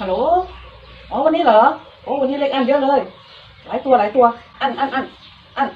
ฮัลโหล อ๋อวันนี้เหรอ โอ้วันนี้เลขอันเยอะเลย หลายตัวหลายตัว อันอันอันอัน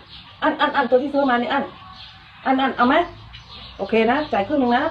อันอันอันตัวที่ซื้อมานี่อัน อันอันเอาไหมโอเคนะ จ่ายครึ่งหนึงนะ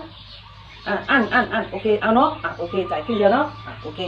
อะอันอันอันโอเค เอาเนาะ อะโอเค จ่ายครึ่งเดียวเนาะ อะโอเค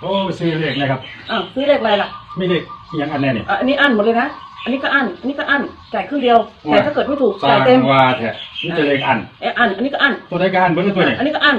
โอ้ซื้อเลขนะครับ อะซื้อเลขอะไรล่ะ ไม่เลขอิหยังอันแน่เนี่ย อะอันนี้อันหมดเลยนะ อันนี้ก็อัน อันนี้ก็อัน จ่ายครึ่งเดียว แต่ถ้าเกิดไม่ถูกสร้าจ่ายงเต็มว่าแท้นี่จะเลขอัน เอยอัน อันนี้ก็อัน ตัวใดกอันเบิ้ลตัวไหนอันนี้ก็อัน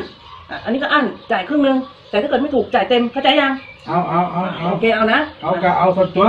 อะอันนี้ก็อันจ่ายครึ่งหนึงแต่ถ้าเกิดไม่ถูกจ่ายเต็มเข้าใจยังเอาเอาเอาเอาโอเคเอานะเอากะเอาสักตัว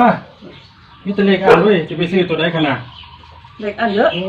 มีแต่เลขอันเว้ยจะไปซื้อตัวใดขนาดเลขอันเยอะโอ้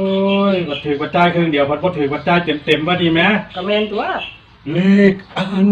ยบัดถือบัดจ่ายครึ่งเดียวพัดบ่ถือบัดจ่ายเต็มเต็มๆว่าดีไหมก็เมนตัว เลขอัน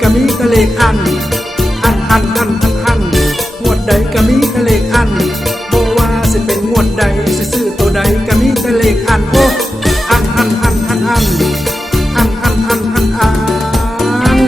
ก็มีแตะเลอัน อันอันอันอันอันหมวดใดก็มีแตะเลอันบ่ว่าสิเป็นหมวดใดสิซื้อตัวใดก็มีแตะเลอันโอ้อันอันอันอันอันอันอันอันอันอัน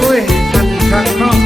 โอ้ยอันข้างนอก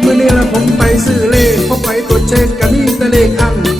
เมื่อนี้ละผมไปซื้อเลขพอไปตัวจเช็คก็มีแต่เลอัน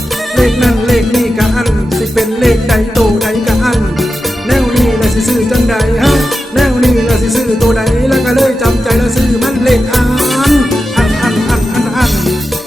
สิซื้อจังใดฮะแนวนี้ละสิซื้อตัวใดแล้วก็เลยจำใจละซื้อมันเลขอันอันอันอันอันอัน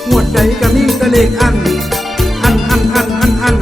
หมวดใดก็มีแต่เลขอันอันอันอันอันอัน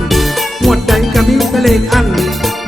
หมวดใดก็มีแต่เลขอัน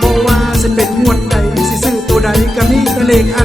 บอกว่าสิเป็นหมวดใดสิซื้อตัวใดก็มีแต่เลขอัน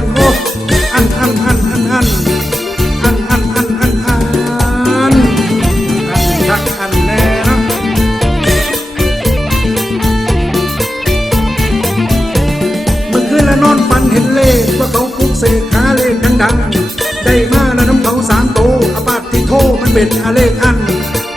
เห็นเลขว่าเขาคุกเสกหาเลขดังๆได้มาแล้วน้ำเขาสามโตอาปาติโทมันเป็นอาเลขอัน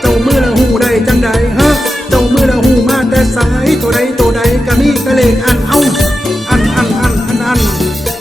เจ้ามือละหูได้จังใดฮะ เจ้ามือละหูมาแต่สายตัวใดตัวใดก็มีตะเลขอันเอาอันอันอันอันอัน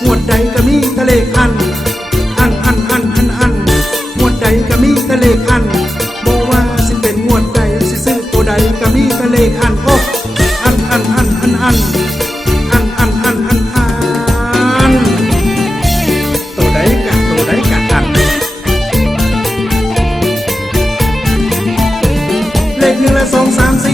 หมวดใดก็มีตะเลขอัน อันอันอันอันอันหมวดใดก็มีตะเลขอัน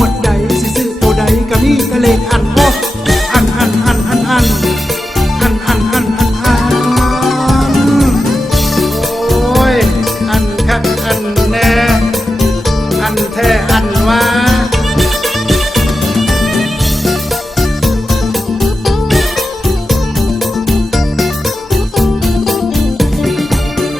วดใดสิซื้อตัวใดก็มีแต่เลข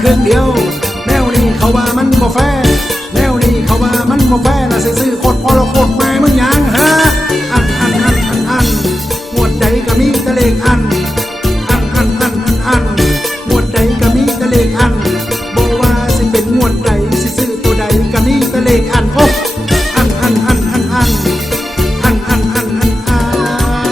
肯留